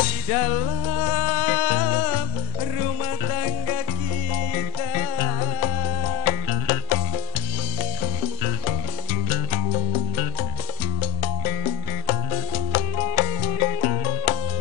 di dalam rumah tangga kita.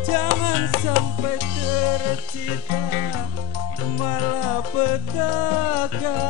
Jangan sampai tercipta malapetaka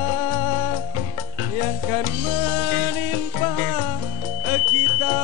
yang akan menimpa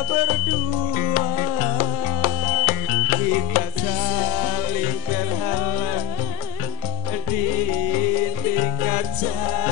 berdua. Kita saling terhalang di tingkat cinta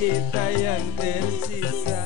kita yang tersisa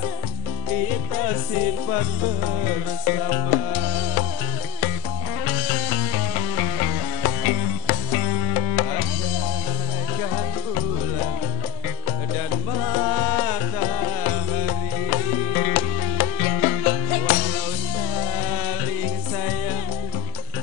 kita simpan bersama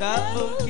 tak mungkin